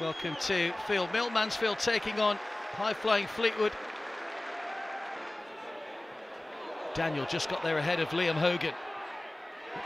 Welcome to Field Mill. Mansfield taking on high-flying Fleetwood. Daniel just got there ahead of Liam Hogan.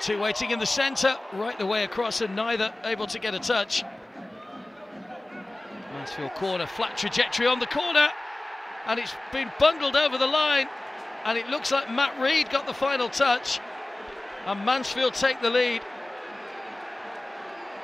Two waiting in the centre, right the way across, and neither able to get a touch. Mansfield corner, flat trajectory on the corner, and it's been bundled over the line. And it looks like Matt Rhead got the final touch, and Mansfield take the lead.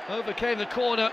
Overcame the corner.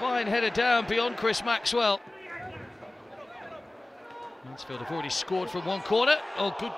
Fine header down beyond Chris Maxwell. Mansfield have already scored from one corner. Oh, good